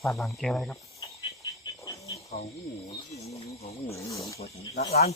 ผ่านหลังเจออะไรครับเขาหูเขาหูหนูกดละล้าง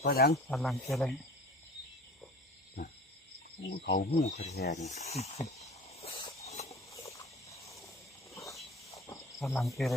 พอดังผ่านหลังเจออะไรเขาหูแท้ๆนี่ผ่านหลังเจออะไร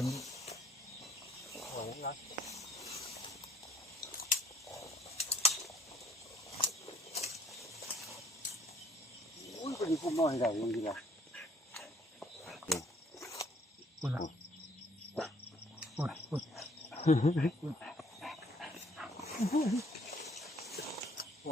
อุ้ยเป็นคุ้มน้อยได้ยังไงล่ะ ปุ่นละปุ่นปุ่น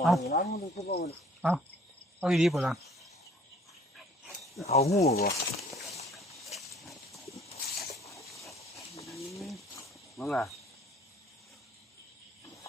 เอาล้างมันคุ้มน้อยเอาดีๆปุ่นละเขาหูบ่มึงล่ะ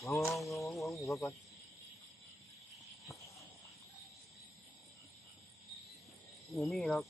มองมองมองอยู่ก่อนอยู่นี่แล้ว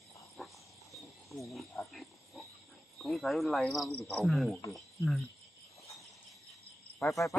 นี่ใส่ไหลมามันจะเขาหูสิอืมไปไปไป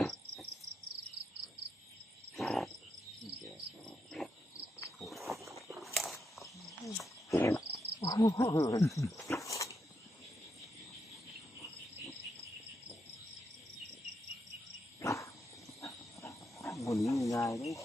บนนี้ง่ายเลย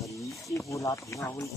บนนี้ที่ผู้รัดของเราเว้ย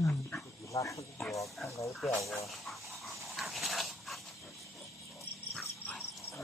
อืม ผู้รัดก็จะบอกข้างไหนแก้วบ่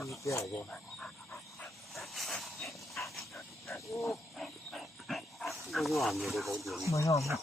มีแก้วบ่โอ้ไม่ยอมเลยเดี๋ยวเขาเดี๋ยวนี้ไม่ยอมนะ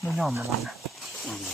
ไม่ยอมอะไรอืม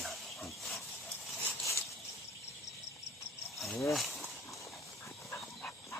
เอ๊ะ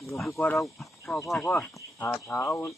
อยู่ดีกว่าเราพ่อพ่อพ่อหาเท้ามัน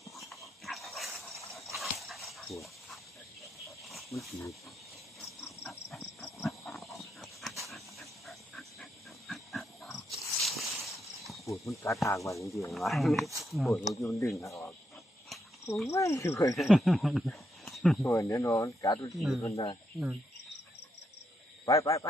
โอ้ยมันสี ปวดมันกัดทางมาจริงๆวะอืมปวดมันมันดึงออกโอ้ยปวดปวดเนี่ยนอนกัดมันขีดมันได้อืมไปไปไป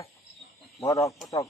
บ่ดอกบ่ต้อง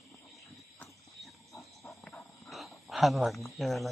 ผ่านหลังเจออะไร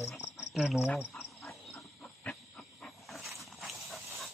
เจอหนู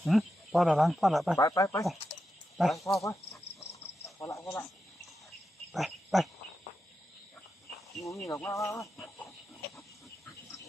อืมพ่อละล้างพ่อละไปไปไปไปไปไปพ่อไปพอละพอละไปไปงูนี่หรอกมามามา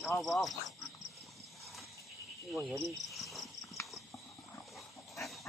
เอาบ่เอาบ่เห็น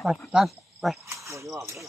ไปล้างบ่ยอมเลย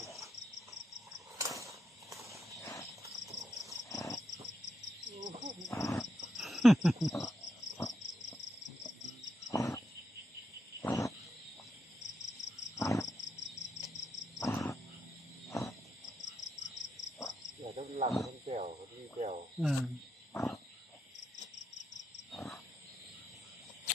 เดี๋ยวต้องหลับต้องแก้วต้องแก้วอืม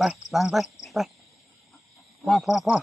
ไปลังไปไปพ่อพ่อพ่อ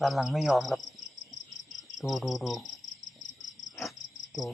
ด้านหลังไม่ยอมครับ ดูดูดูดู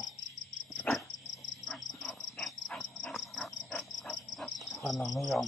ด้านหลังไม่ยอม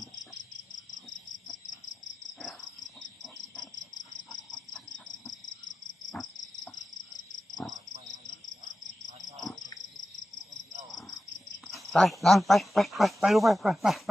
ไปล้างไปไปไปไปลูกไปไปไปไป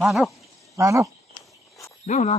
มาเร็วมาเร็วเร็วนะ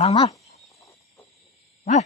ล้างมามา